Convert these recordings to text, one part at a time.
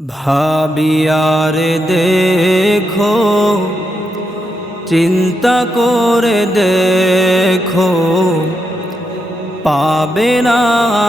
ভাবিয়ারে দেখো, চিন্তা করে দেখো, পাবে না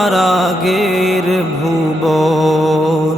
আর আগের ভুবন,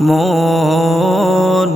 মন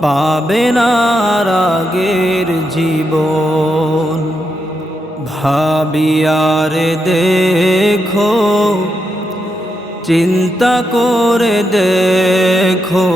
পাবে না আর আগের জীবন। ভাবিয়ারে দেখো চিন্তা করে দেখো,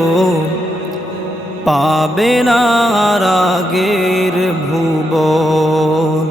পাবে না আর আগের ভুবন,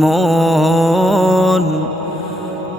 মন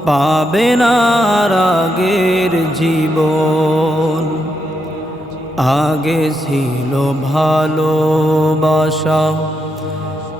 পাবে না আর আগের জীবন। আগে ছিল ভালোবাসা,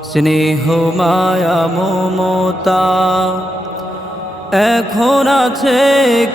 স্নেহ, মায়া, মমতা এখন আছে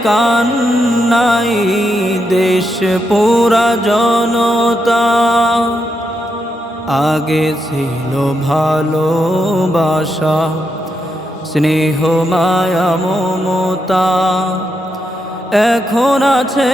কান্নাই দেশ পুরা জনতা। আগে ছিল ভালোবাসা, স্নেহ, মায়া, মমতা। এখন আছে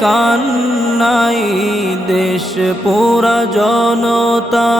কান্নাই দেশ পুরা জনতা।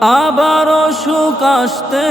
আবারও সুখ আসতে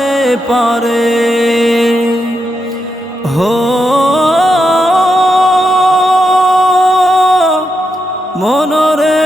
পারে। হো, মনরে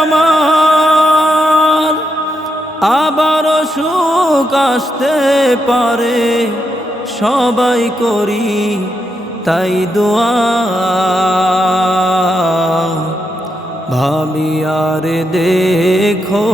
আমার আবারও সুখ আসতে পারে, সবাই করি তাই দোয়া। ভাবি আর দেখো,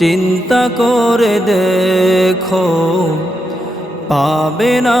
চিন্তা করে দেখো পাবে না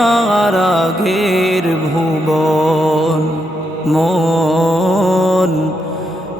রাগের ভুবন, মন।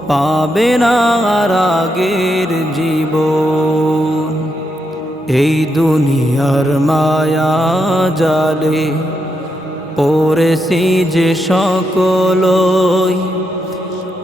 পাবে না রাগের জীবন। এই দুনিয়ার মায়া জালে পড়েছি যে সকলই।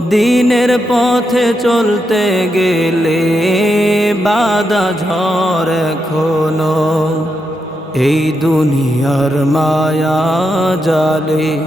দিনের পথে চলতে গেলে বাদা ঝড় এখনও এই দুনিয়ার মায়া জালে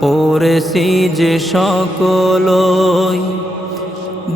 পড়েছি যে সকলই।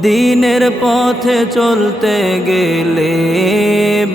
দিনের পথে চলতে গেলে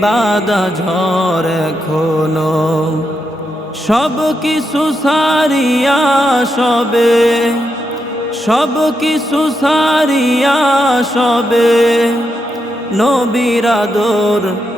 বাদা ঝড় এখনও। সব কিছু সারিয়া সবে, সব কিছু সারিয়া সবে। নবীর আদর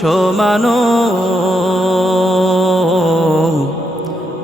সমানো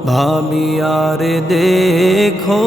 ভাবি আর দেখো,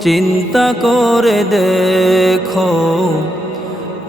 চিন্তা করে দেখো,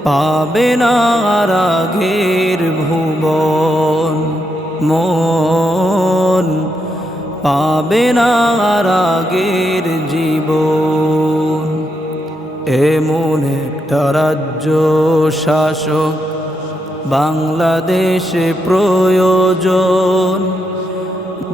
পাবে না আর আগের ভুবন, মন। পাবে না আর আগের জীবন। এমন একটা রাজ্য শাসক বাংলাদেশে প্রয়োজন।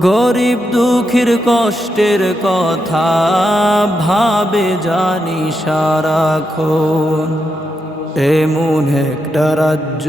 গরিব দুঃখীর কষ্টের কথা ভাবে জানি সারাক্ষণ। এমন একটা রাজ্য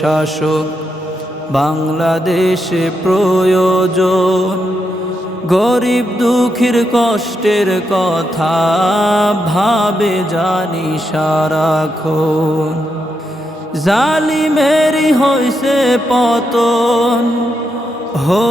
শাসক বাংলাদেশে প্রয়োজন। গরিব দুঃখীর কষ্টের কথা ভাবে জানি সারাক্ষণ। জালিমেরি হইছে পতন। হো,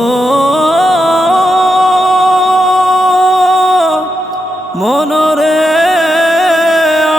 মনরে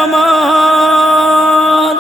আমার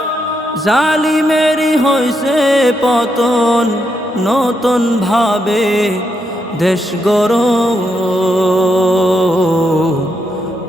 জালিমেরি হইছে পতন। নতুন ভাবে দেশ গর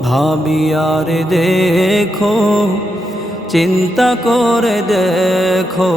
ভাবি আর দেখো চিন্তা করে দেখো,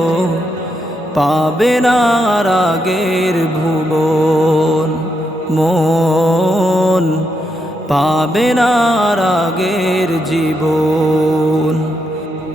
পাবে না আর আগের ভুবন, মন। পাবে না আর আগের জীবন।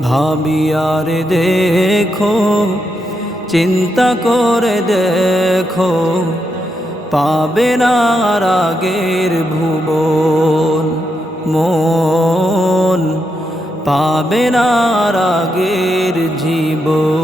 ভাবি আর দেখো, চিন্তা করে দেখো, পাবে না আর আগের ভুবন, মন। পাবে না রাগের জীবন।